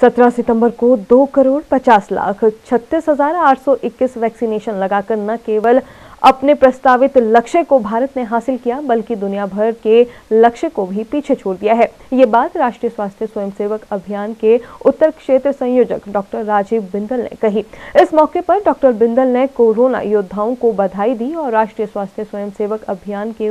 17 सितंबर को दो करोड़ पचास लाख छत्तीस हज़ार आठ सौ इक्कीस वैक्सीनेशन लगाकर न केवल अपने प्रस्तावित लक्ष्य को भारत ने हासिल किया, बल्कि दुनिया भर के लक्ष्य को भी पीछे छोड़ दिया है। ये बात राष्ट्रीय स्वास्थ्य स्वयंसेवक अभियान के उत्तर क्षेत्र संयोजक डॉक्टर राजीव बिंदल ने कही। इस मौके पर डॉक्टर बिंदल ने कोरोना योद्धाओं को बधाई दी और राष्ट्रीय स्वास्थ्य स्वयंसेवक अभियान के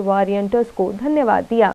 वॉरियंटर्स को धन्यवाद दिया।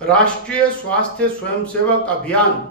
राष्ट्रीय स्वास्थ्य स्वयंसेवक अभियान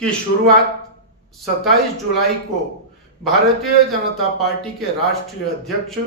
की शुरुआत 27 जुलाई को भारतीय जनता पार्टी के राष्ट्रीय अध्यक्ष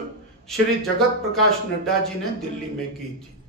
श्री जगत प्रकाश नड्डा जी ने दिल्ली में की थी।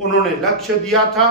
उन्होंने लक्ष्य दिया था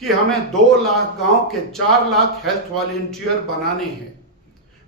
कि हमें दो लाख गाँव के चार लाख हेल्थ वॉलेंटियर बनाने हैं।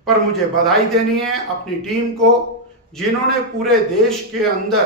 पर मुझे बधाई देनी है अपनी टीम को, जिन्होंने पूरे देश के अंदर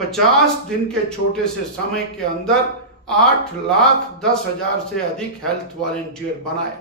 50 दिन के छोटे से समय के अंदर आठ लाख दस हज़ार से अधिक हेल्थ वॉलेंटियर बनाए।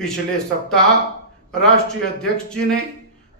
पिछले सप्ताह राष्ट्रीय अध्यक्ष जी ने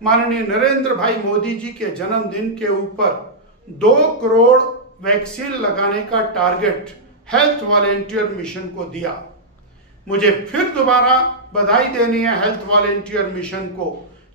माननीय नरेंद्र भाई मोदी जी के जन्मदिन के ऊपर दो करोड़ वैक्सीन लगाने का टारगेट हेल्थ वॉलेंटियर मिशन को दिया। मुझे फिर दोबारा बधाई देनी है हेल्थ वॉलेंटियर मिशन को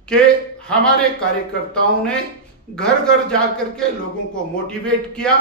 कि हमारे कार्यकर्ताओं ने घर घर जाकर के लोगों को मोटिवेट किया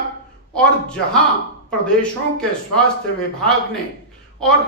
और जहाँ प्रदेशों के स्वास्थ्य विभाग ने और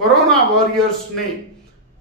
कोरोना वॉरियर्स ने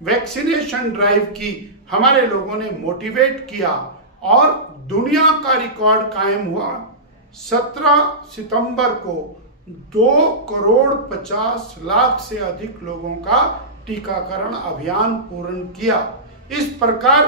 वैक्सीनेशन ड्राइव की हमारे लोगों ने मोटिवेट किया और दुनिया का रिकॉर्ड कायम हुआ। 17 सितंबर को दो करोड़ पचास लाख से अधिक लोगों का टीकाकरण अभियान पूर्ण किया। इस प्रकार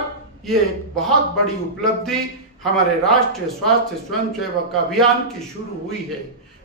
ये एक बहुत बड़ी उपलब्धि हमारे राष्ट्रीय स्वास्थ्य स्वयं सेवक अभियान की शुरू हुई है।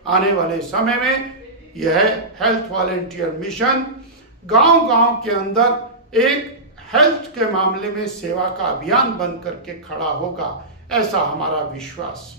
आने वाले समय में यह हेल्थ वॉलेंटियर मिशन गांव-गांव के अंदर एक हेल्थ के मामले में सेवा का अभियान बन करके खड़ा होगा, ऐसा हमारा विश्वास।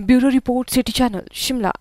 Bureau report city channel, Shimla.